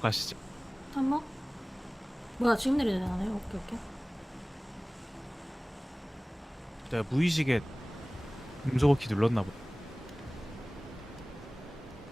가시죠. 탐목? 뭐야 지금 내려야 되나요? 오케이 오케이 내가 무의식에 음소거키 눌렀나 보다.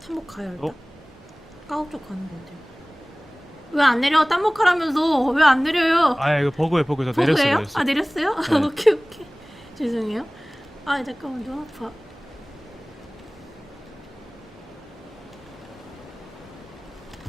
탐목 가요 일단 어? 까옥 쪽 가는 거 같아요 왜 안 내려? 땀목하라면서 왜 안 내려요? 아 이거 버그에 버그 저 버그예요? 내렸어. 아 내렸어요? 네. 오케이 오케이 죄송해요 아 잠깐만 좀 아파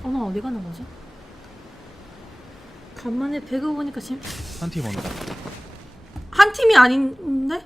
어 나 어디 가는 거지? 간만에 배그 보니까 지금 한 팀 온다. 한 팀이 아닌데?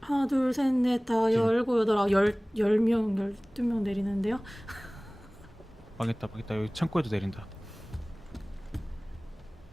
하나 둘 셋 넷다 열고 여덟 아홉 열 열 명 열두 명 내리는데요? 망했다 망했다 여기 창고에도 내린다.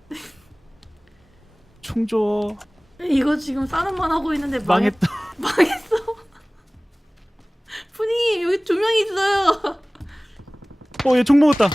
총 줘 이거 지금 싸움만 하고 있는데 망했, 망했다. 망했어. 푸님 여기 두 명 있어요. 어 얘 총 먹었다.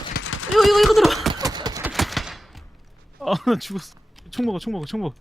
이거 이거 이거 들어. 아 나 죽었어. 총 먹어 총 먹어 총 먹어.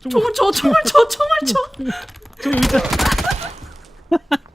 총. 총을 쳐 총을 쳐 총을 쳐. 총 있다.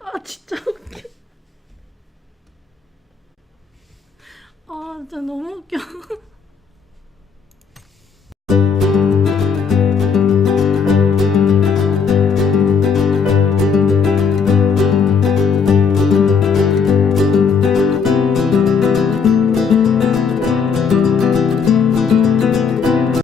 아 진짜 웃겨. 아 진짜 너무 웃겨.